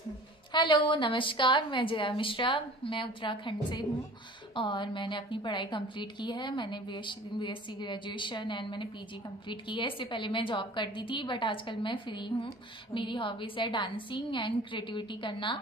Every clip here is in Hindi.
हेलो, नमस्कार, मैं जया मिश्रा, मैं उत्तराखंड से हूँ और मैंने अपनी पढ़ाई कंप्लीट की है। मैंने B S C graduation and मैंने पीजी कंप्लीट की है। इससे पहले मैं जॉब करती थी बट आजकल मैं फ्री हूँ। मेरी हॉबीज़ है डांसिंग एंड क्रिएटिविटी करना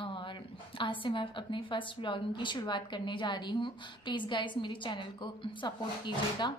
और आज से मैं अपने फ़र्स्ट ब्लॉगिंग की शुरुआत करने जा रही हूँ। प्लीज़ गाइस मेरे चैनल को सपोर्ट कीजिएगा।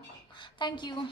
Thank you